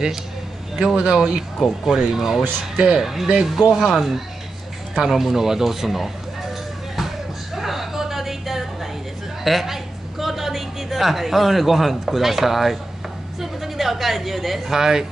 え餃子を1個これ今押してでご飯頼むのはどうすんの？口頭でいただくのがいいです。え？はい。口頭で言っていただいいです。あのねご飯ください。スープ付きでおかわり自由です。はい。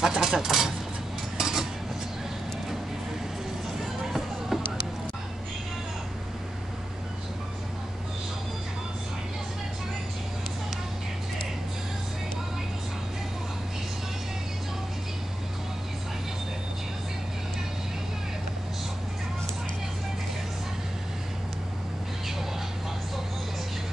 あったあったあった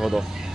なるほど。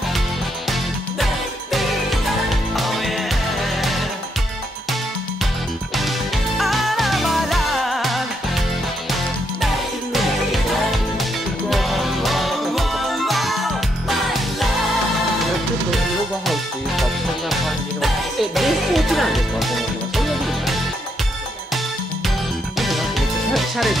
しゃれた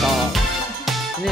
ね。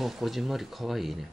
えこじんまりかわいいね。